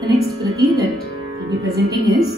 The next kriti that I'll be presenting is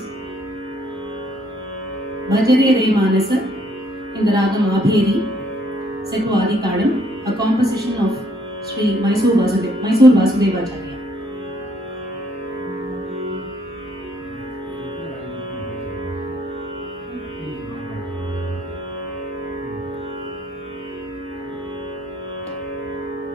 Bhajare Re Manasa in the Ragam Abheri, set to Adi Tadam, a composition of Sri Mysore Vasudeva, Mysore Vasudevacharya.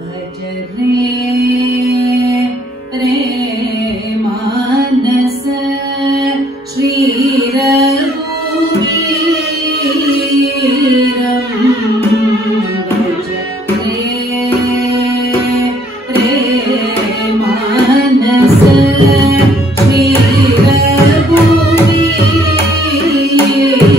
भज रे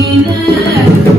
Thank you.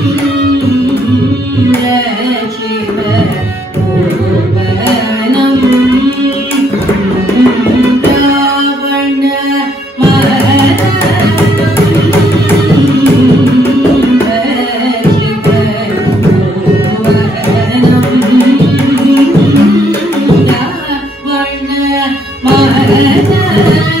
है।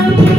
Thank.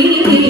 You.